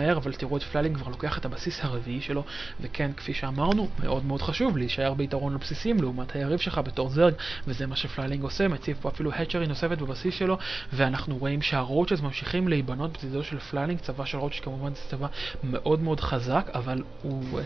מהר, אבל תראו את פליילינג כבר לוקח את הבסיס הרביעי שלו וכן, כפי שאמרנו, מאוד מאוד חשוב להישאר ביתרון לבסיסים לעומת היריב שלך בתור זרג וזה מה שפליילינג עושה, מציב פה אפילו hatchery נוספת בבסיס שלו ואנחנו רואים שה roaches ממשיכים להיבנות בצדו של פליילינג, צבא של roaches כמובן זה צבא מאוד מאוד חזק, אבל הוא...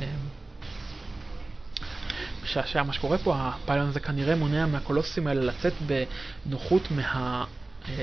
משעשע מה שקורה פה, ה pylon הזה כנראה מונע מהקולוסים האלה לצאת בנוחות מה...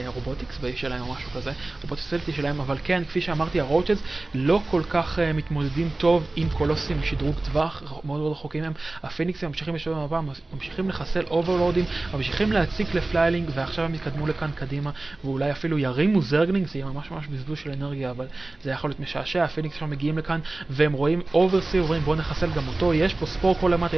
robotics bay שלהם או משהו כזה, robotics facility שלהם, אבל כן, כפי שאמרתי, ה roaches לא כל כך אה, מתמודדים טוב עם קולוסים שדרוג טווח, מאוד מאוד רחוקים מהם. הפיניקסים ממשיכים לשבת במפה, ממשיכים לחסל אוברלורדים, ממשיכים להציק לפליילינג, ועכשיו הם יתקדמו לכאן קדימה, ואולי אפילו ירימו zergling, זה יהיה ממש ממש בזבוז של אנרגיה, אבל זה יכול להיות משעשע. הפיניקס עכשיו מגיעים לכאן, והם רואים overseer, אומרים בואו נחסל גם אותו, יש פה spore crawler למטה,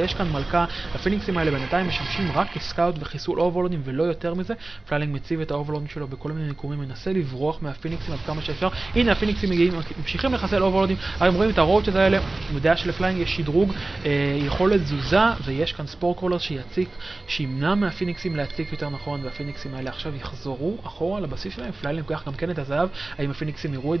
יש כאן מלכה, הפיניקסים האלה בינתיים משמשים רק כ scout וחיסול אוברלורדים ולא יותר מזה. פליילינג מציב את האוברלורדים שלו בכל מיני מיקומים, מנסה לברוח מהפיניקסים עד כמה שאפשר. הנה הפיניקסים מגיעים, ממשיכים לחסל אוברלורדים, הם רואים את ה roaches האלה, בדעה שלפליינג יש שדרוג, אה, יכולת תזוזה, ויש כאן spore crawler שיציק, שימנע מהפיניקסים להציק יותר נכון, והפיניקסים האלה עכשיו יחזרו אחורה לבסיס שלהם, פליילינג לוקח גם כן את הזהב, האם הפיניקסים יראו את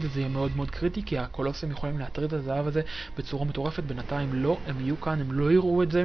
זה, זה יהיה מאוד מאוד קריטי, כי הקולוסים יכולים להטריד את הזהב הזה בצורה מטורפת, בינתיים לא, הם יהיו כאן, הם לא יראו את זה.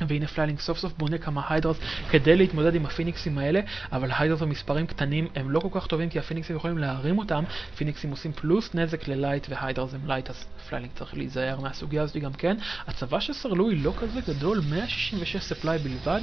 והנה פליילינג סוף סוף בונה כמה hydras כדי להתמודד עם הפיניקסים האלה, אבל hydras במספרים קטנים הם לא כל כך טובים כי הפיניקסים יכולים להרים אותם, פיניקסים עושים פלוס נזק ל light ו hydras הם light, אז פליילינג צריך להיזהר מהסוגיה הזאת גם כן. הצבא של סרלוי לא כזה גדול, 166 supply בלבד.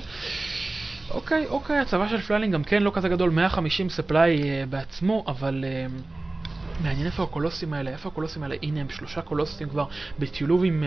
אוקיי, אוקיי, הצבא של פליילינג גם כן לא כזה גדול, 150 supply אה, בעצמו, אבל... אה, מעניין איפה הקולוסים האלה, איפה הקולוסים האלה, הנה הם שלושה קולוסים כבר בשילוב עם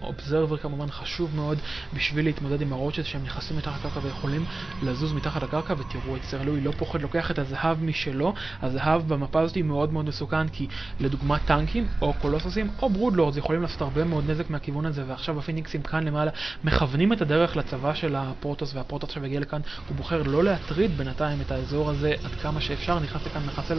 observer אה, כמובן חשוב מאוד בשביל להתמודד עם ה roaches שהם נכנסים מתחת לקרקע ויכולים לזוז מתחת לקרקע ותראו את סרלוי לא פוחד לוקח את הזהב משלו, הזהב במפה הזאת מאוד מאוד מסוכן כי לדוגמה טנקים או קולוסוסים או brood lords יכולים לעשות הרבה מאוד נזק מהכיוון הזה ועכשיו הפיניקסים כאן למעלה מכוונים את הדרך לצבא של הפרוטוס והפרוטוס עכשיו הגיע לכאן. הוא בוחר לא להטריד בינתיים את האזור הזה עד כמה שאפשר, נכנס לכאן מחסל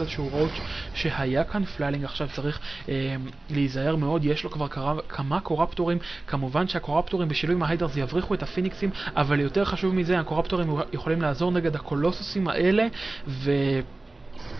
איזשהו roach שהיה כאן פליילינג עכשיו צריך אה, להיזהר מאוד, יש לו כבר קרה, כמה קורפטורים, כמובן שהקורפטורים בשילוב עם ה hydras יבריחו את הפיניקסים, אבל יותר חשוב מזה, הקורפטורים יכולים לעזור נגד הקולוסוסים האלה, ו...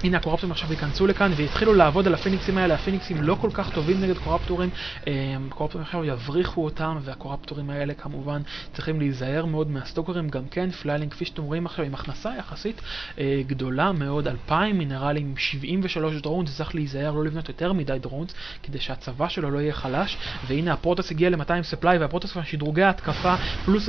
הנה הקורפטורים עכשיו ייכנסו לכאן ויתחילו לעבוד על הפיניקסים האלה, הפיניקסים לא כל כך טובים נגד קורפטורים, הקורפטורים עכשיו יבריחו אותם והקורפטורים האלה כמובן צריכים להיזהר מאוד מהסטוקרים גם כן, פליילינג כפי שאתם רואים עכשיו עם הכנסה יחסית אה, גדולה מאוד, 2,000 מינרלים עם 73 drones, צריך להיזהר לא לבנות יותר מדי drones כדי שהצבא שלו לא יהיה חלש, והנה הפרוטוס הגיע ל-200 supply והפרוטוס כבר שדרוגי ההתקפה פלוס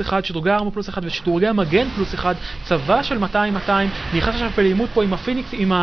1, שדרוגי armor פלוס 1 ושדרוגי המגן פלוס 1, צבא של 200-200, נכנס עכשיו בלימוד פה עם הפיניקס, עם.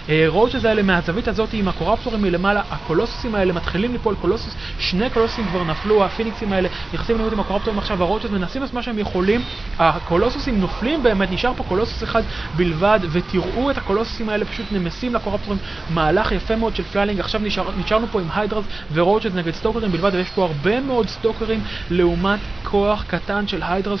roaches האלה מהזווית הזאת עם הקורפטורים מלמעלה, הקולוסוסים האלה מתחילים ליפול, קולוסוס, שני קולוסוסים כבר נפלו, הפיניקסים האלה נכנסים לראות עם הקורפטורים עכשיו, ה roaches מנסים לעשות מה שהם יכולים, הקולוסוסים נופלים באמת, נשאר פה colossus אחד בלבד, ותראו את הקולוסוסים האלה פשוט נמסים לקורפטורים, מהלך יפה מאוד של פליילינג, עכשיו נשאר, נשארנו פה עם hydras ו roaches נגד סטוקרים בלבד, ויש פה הרבה מאוד סטוקרים לעומת כוח קטן של hydras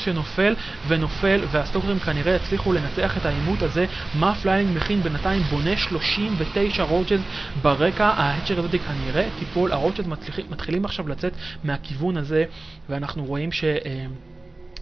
שנופל ונופל, והסטוקרים כנראה הצליחו לנצח את העימות הזה, מה פליילינג מכין בינתיים? בונה 39 roaches ברקע, ה hatchery הזאת כנראה תיפול, ה roaches מתחילים עכשיו לצאת מהכיוון הזה, ואנחנו רואים ש...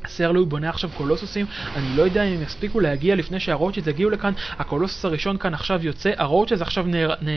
אה, סרלוי בונה עכשיו קולוסוסים, אני לא יודע אם הם יספיקו להגיע לפני שה roaches יגיעו לכאן, ה colossus הראשון כאן עכשיו יוצא, ה roaches עכשיו נר, נ,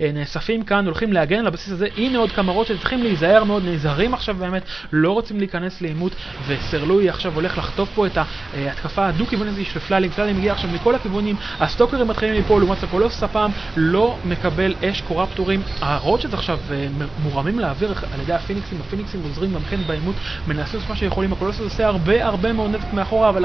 אה, נאספים כאן, הולכים להגן על הבסיס הזה, הנה עוד כמה roaches, צריכים להיזהר מאוד, נזהרים עכשיו באמת, לא רוצים להיכנס לעימות, וסרלוי עכשיו הולך לחטוף פה את ההתקפה הדו-כיוונית הזאת של פליילינג, פליילינג מגיע עכשיו מכל הכיוונים, הסטוקרים מתחילים ליפול, לעומת ה colossus הפעם לא מקבל אש קורפטורים, ה roaches עכשיו אה, מורמים לאוויר על ידי הפיניקסים, הפיניקסים עוזרים גם כן בעימות, מנסים לעשות מה שיכולים, ה colossus עושה הרבה הרבה הרבה מאוד נזק מאחורה, אבל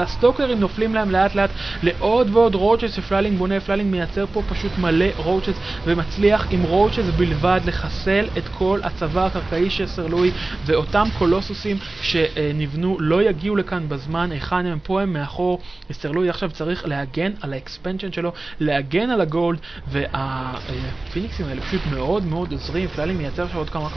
הסטוקרים נופלים להם לאט לאט לעוד ועוד roaches שפליילינג בונה, פליילינג מייצר פה פשוט מלא roaches ומצליח עם roaches בלבד לחסל את כל הצבא הקרקעי של סרלוי ואותם קולוסוסים שנבנו לא יגיעו לכאן בזמן, היכן הם פה הם מאחור, סרלוי עכשיו צריך להגן על ה expansion שלו, להגן על ה gold והפיניקסים האלה פשוט מאוד מאוד עוזרים, פליילינג מייצר עכשיו עוד כמה,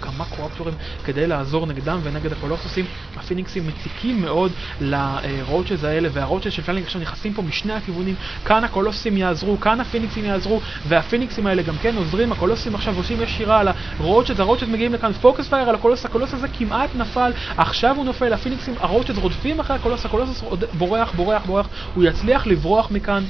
כמה קורפטורים כדי לעזור נגדם ונגד הקולוסוסים, הפיניקסים מציקים מאוד מאוד ל roaches האלה, וה roaches של פליילינג עכשיו נכנסים פה משני הכיוונים, כאן הקולוסים יעזרו, כאן הפיניקסים יעזרו, והפיניקסים האלה גם כן עוזרים, הקולוסים עכשיו עושים ישירה על ה roaches, ה roaches מגיעים לכאן, focus fire על ה colossus, ה colossus הזה כמעט נפל, עכשיו הוא נופל, הפיניקסים, ה roaches רודפים אחרי ה colossus, ה colossus בורח, בורח, בורח, הוא יצליח לברוח מכאן.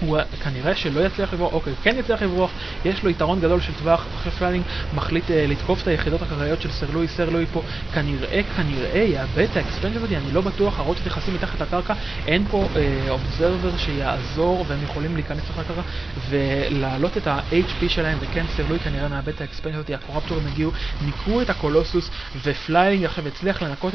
הוא כנראה שלא יצליח לברוח, אוקיי, כן יצליח לברוח, יש לו יתרון גדול של טווח, עכשיו פליילינג מחליט אה, לתקוף את היחידות הקרקעיות של סרלוי, סרלוי פה כנראה, כנראה יאבד את ה expansion הזאת, אני לא בטוח, הרוט נכנסים מתחת לקרקע, אין פה observer אה, שיעזור והם יכולים להיכנס לתחת הקרקע ולהעלות את ה-HP שלהם, וכן סרלוי כנראה מאבד את ה expansion הזאת, הקורפטורים הגיעו, ניקו את ה colossus, ופליילינג עכשיו הצליח לנקות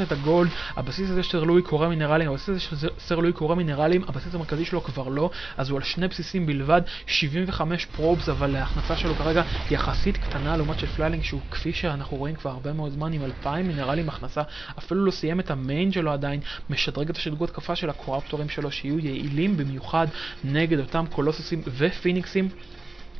את ה gold, הבסיס הזה של סרלוי כורה מינרלים, הבסיס הזה של סרלוי כורה מינרלים, הבסיס המרכזי שלו כבר לא, אז הוא על שני בסיסים בלבד, 75 probes, אבל ההכנסה שלו כרגע יחסית קטנה לעומת של פליילינג, שהוא כפי שאנחנו רואים כבר הרבה מאוד זמן, עם 2,000 מינרלים הכנסה, אפילו לא סיים את ה main שלו עדיין, משדרג את השדרגות התקפה של הקורפטורים שלו, שיהיו יעילים במיוחד נגד אותם קולוסוסים ופיניקסים.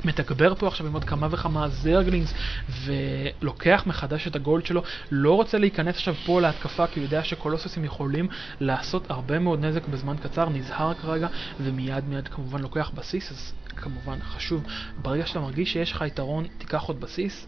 מתגבר פה עכשיו עם עוד כמה וכמה zerglings ולוקח מחדש את ה gold שלו, לא רוצה להיכנס עכשיו פה להתקפה כי הוא יודע שקולוסוסים יכולים לעשות הרבה מאוד נזק בזמן קצר, נזהר כרגע ומיד מיד כמובן לוקח בסיס, אז כמובן חשוב, ברגע שאתה מרגיש שיש לך יתרון תיקח עוד בסיס.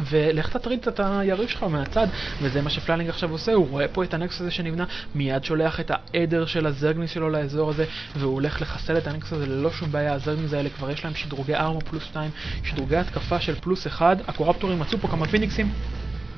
ולך תטריד קצת היריב שלך מהצד, וזה מה שפליילינג עכשיו עושה, הוא רואה פה את ה Nexus הזה שנבנה, מיד שולח את העדר של ה zerglings שלו לאזור הזה, והוא הולך לחסל את ה Nexus הזה ללא שום בעיה, ה zerglings האלה כבר יש להם שדרוגי armor פלוס 2, שדרוגי התקפה של פלוס 1, הקורפטורים מצאו פה כמה פיניקסים,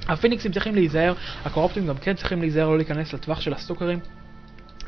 הפיניקסים צריכים להיזהר, הקורפטורים גם כן צריכים להיזהר לא להיכנס לטווח של הסטוקרים.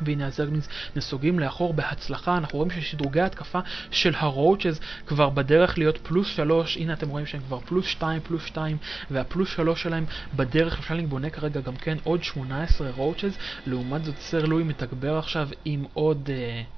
והנה ה zerglings נסוגים לאחור בהצלחה, אנחנו רואים ששדרוגי ההתקפה של ה roaches כבר בדרך להיות פלוס 3, הנה אתם רואים שהם כבר פלוס 2, פלוס 2, והפלוס 3 שלהם בדרך, פליילינג בונה כרגע גם כן עוד 18 roaches, לעומת זאת סרלוי מתגבר עכשיו עם עוד... אה,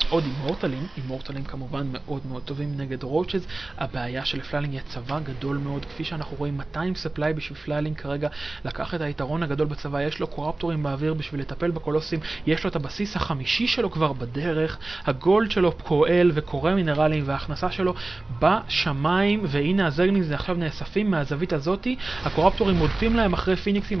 עוד אימורטלים, אימורטלים כמובן מאוד מאוד טובים נגד roaches, הבעיה של פליילינג היא צבא גדול מאוד, כפי שאנחנו רואים 200 supply בשביל פליילינג כרגע, לקח את היתרון הגדול בצבא, יש לו קורפטורים באוויר בשביל לטפל בקולוסים, יש לו את הבסיס החמישי שלו כבר בדרך, ה gold שלו פועל וכורה מינרלים וההכנסה שלו בשמיים, והנה ה zerglings עכשיו נאספים מהזווית הזאתי, הקורפטורים רודפים להם אחרי פיניקסים,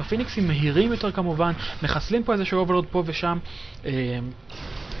הפיניקסים מהירים יותר כמובן, מחסלים פה איזשהו overlord פה ושם.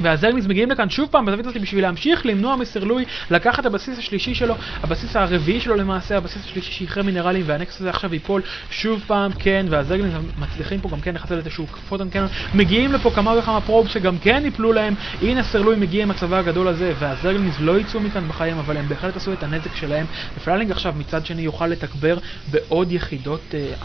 אה, וה zerglings מגיעים לכאן שוב פעם בזווית הזאת בשביל להמשיך למנוע מסרלוי לקחת את הבסיס השלישי שלו, הבסיס הרביעי שלו למעשה, הבסיס השלישי שיכרה מינרלים וה Nexus הזה עכשיו ייפול שוב פעם, כן, וה zerglings מצליחים פה גם כן לחסל את איזשהו photon cannon, מגיעים לפה כמה וכמה probes שגם כן ייפלו להם, הנה סרלוי מגיע עם הצבא הגדול הזה, וה zerglings לא יצאו מכאן בחיים, אבל הם בהחלט עשו את הנזק שלהם, ופליילינג עכשיו מצד שני יוכל לתגבר בעוד יחידות uh,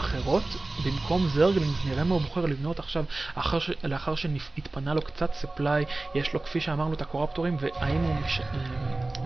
אחרות, במקום זרגלינס נראה מה הוא בוחר לבנות עכשיו, אחר ש... לאחר שהתפנה לו קצת ספליי יש לו, כפי שאמרנו, את הקורפטורים, והאם הוא מש... אה,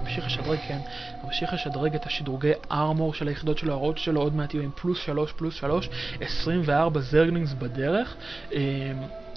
ממשיך לשדרג, כן, ממשיך לשדרג את השדרוגי ארמור של היחידות שלו, ההוראות שלו עוד מעט יהיו עם פלוס 3, פלוס 3, 24 זרגלינגס בדרך.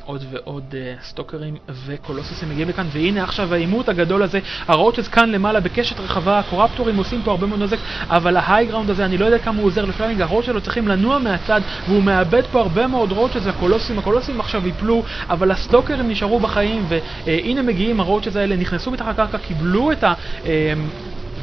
אה, עוד ועוד uh, סטוקרים וקולוסוסים מגיעים לכאן, והנה עכשיו העימות הגדול הזה, הרוצ'ס כאן למעלה בקשת רחבה, הקורפטורים עושים פה הרבה מאוד נזק, אבל ה high ground הזה, אני לא יודע כמה הוא עוזר לפליילינג, ה roaches שלו צריכים לנוע מהצד, והוא מאבד פה הרבה מאוד roaches לקולוסים, הקולוסים עכשיו ייפלו, אבל הסטוקרים נשארו בחיים, והנה מגיעים ה roaches האלה, נכנסו מתחת הקרקע, קיבלו את ה...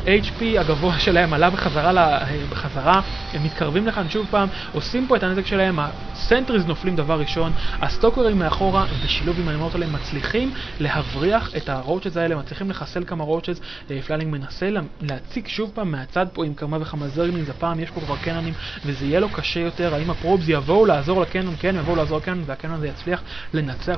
אה, HP הגבוה שלהם עלה בחזרה, לה, בחזרה, הם מתקרבים לכאן שוב פעם, עושים פה את הנזק שלהם, ה sentries נופלים דבר ראשון, הסטוקרים מאחורה בשילוב עם האימורטלים מצליחים להבריח את ה roaches האלה, מצליחים לחסל כמה roaches, אה, פליילינג מנסה להציק שוב פעם מהצד פה עם כמה וכמה zerglings, הפעם יש פה כבר קנונים וזה יהיה לו קשה יותר, האם ה probes יבואו לעזור ל cannon, כן, יבואו לעזור ל cannon וה cannon הזה יצליח לנצח.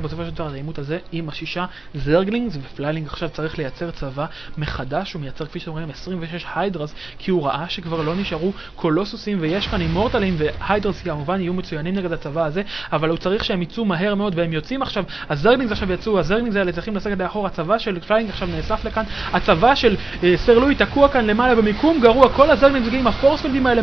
בסופו של דבר את העימות הזה עם השישה zerglings ופליילינג עכשיו צריך לייצר צבא מחדש, הוא מייצר כפי שאתם רואים 26 hydras, כי הוא ראה שכבר לא נשארו קולוסוסים ויש כאן אימורטלים, ו hydras כמובן יהיו מצוינים נגד הצבא הזה, אבל הוא צריך שהם יצאו מהר מאוד, והם יוצאים עכשיו, ה zerglings עכשיו יצאו, ה zerglings האלה צריכים לסגת לאחור, הצבא של פליינג עכשיו נאסף לכאן, הצבא של אה, סר לואי תקוע כאן למעלה במיקום גרוע, כל ה zerglings מגיעים, הפורספילדים האלה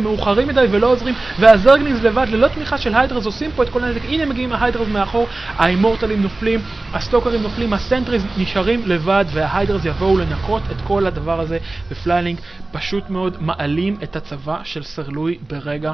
מאוחרים מדי ולא עוזרים, וה zerglings לבד, ללא תמיכה של hydras, עושים פה את כל הנזק, הנה מגיעים ה hydras מאחור, האימורטלים נופלים, הסטוקרים נופלים, ה sentries נשארים לבד, וה hydras יבואו לנקות את כל הדבר הזה, ופליילינג פשוט מאוד מעלים את הצבא של סרלוי ברגע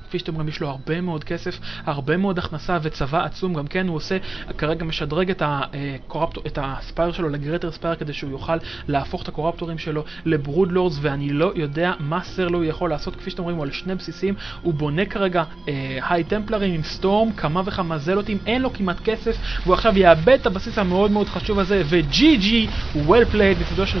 כפי שאתם רואים, יש לו הרבה מאוד כסף, הרבה מאוד הכנסה וצבא עצום. גם כן, הוא עושה, כרגע משדרג את, ה corruptor, את ה spire שלו ל greater spire כדי שהוא יוכל להפוך את הקורפטורים שלו ל brood lords, ואני לא יודע מה סרלו יכול לעשות. כפי שאתם רואים, הוא על שני בסיסים. הוא בונה כרגע high אה, טמפלרים עם storm, כמה וכמה זלוטים, אין לו כמעט כסף, והוא עכשיו יאבד את הבסיס המאוד מאוד חשוב הזה, ו GG, well played בצדו של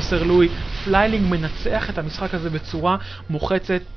סרלוי. פליילינג מנצח את המשחק הזה בצורה מוחצת.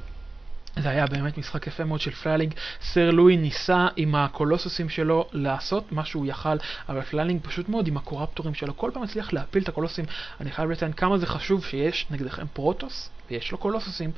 זה היה באמת משחק יפה מאוד של פלאלינג. סר לואי ניסה עם הקולוסוסים שלו לעשות מה שהוא יכל, אבל פלאלינג פשוט מאוד עם הקורפטורים שלו כל פעם הצליח להפיל את הקולוסים. אני חייב לציין כמה זה חשוב שיש נגדכם פרוטוס ויש לו קולוסוסים.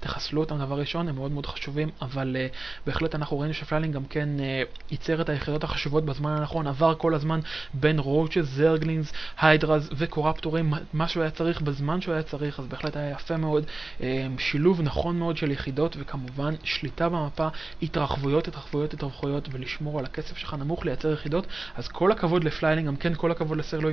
תחסלו אותם דבר ראשון, הם מאוד מאוד חשובים, אבל אה, בהחלט אנחנו ראינו שפליילינג גם כן אה, ייצר את היחידות החשובות בזמן הנכון, עבר כל הזמן בין roaches, zerglings, hydras וקורפטורים, מה שהוא היה צריך בזמן שהוא היה צריך, אז בהחלט היה יפה מאוד, אה, שילוב נכון מאוד של יחידות, וכמובן שליטה במפה, התרחבויות, התרחבויות, התרחבויות, ולשמור על הכסף שלך נמוך, לייצר יחידות, אז כל הכבוד לפליילינג, גם כן כל הכבוד לסרלוי,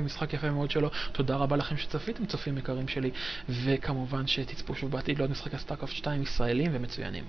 משחק יפה מאוד שלו, תודה רבה לכם שצפיתם, צופים יקרים שלי, וכמובן שתצפו שוב בעתיד לעוד משחקי סטארקרפט 2 ישראלים ומצוינים.